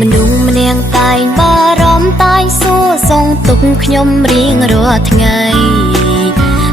មនុស្សម្នាងតែងបារម្ភតែងសួរសងទុកខ្ញុំរៀងរាល់ថ្ងៃ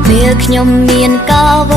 ពេលខ្ញុំមានកាវ័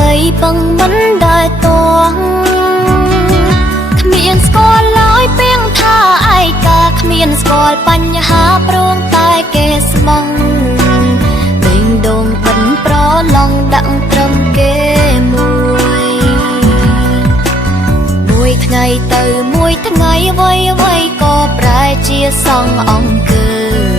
មួយថ្ងៃទៅមួយថ្ងៃអ្វីអ្វីក៏ប្រែជាសងអង្គើ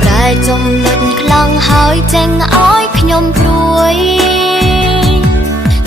ប្រែចំណុចខ្លាំងហើយចេញឲ្យខ្ញុំព្រួយ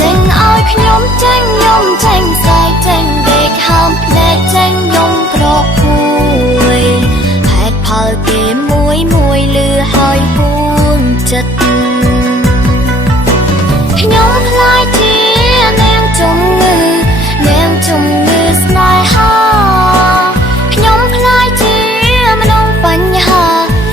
ចេញឲ្យខ្ញុំចេញខ្ញុំចេញស្រាយចេញដេកហើម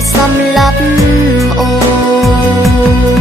ចិត្តដោយសម្លាប់អូន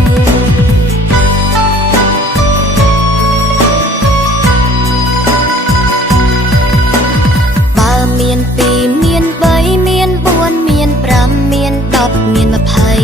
បើមានពីរមានបីមានបួនមានប្រាំមានដប់មានម្ភ័យ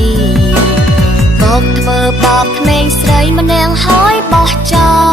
កបធ្វើបបក្មេងស្រីម្នាក់ហើយបោះចោល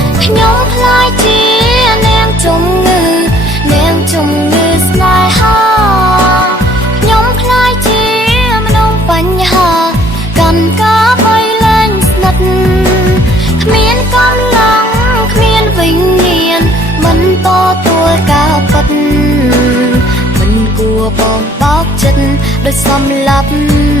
ចិត្តដោ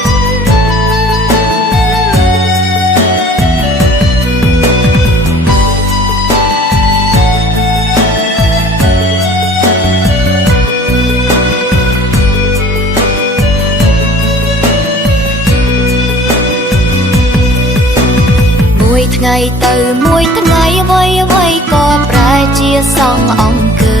មួយថ្ងៃទៅមួយថ្ងៃអ្វីអ្វីក៏ប្រែជាសងអង្គើ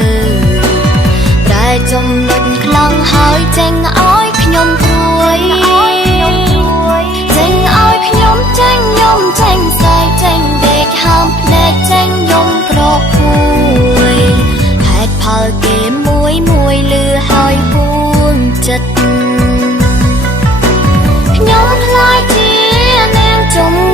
ប្រែចំណុចខ្លាំងហើយចេញឲ្យខ្ញុំព្រួយចេញឲ្យខ្ញុំចេញខ្ញុំ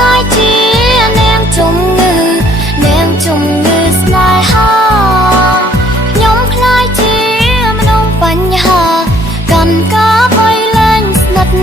ខ្ញុំខ្លាចជានាងជំងឺនាងជំងឺស្នេហាខ្ញុំខ្លាចជាមនុស្សបញ្ហាកាន់កាបៃលែងស្និទ្ធ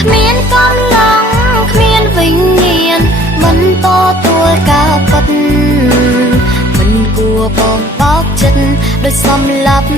គ្មានកម្លាំងគ្មានវិញ្ញាណមិនតទួលការពិតមិនគួរបងបោកចិត្តដោយសម្លាប់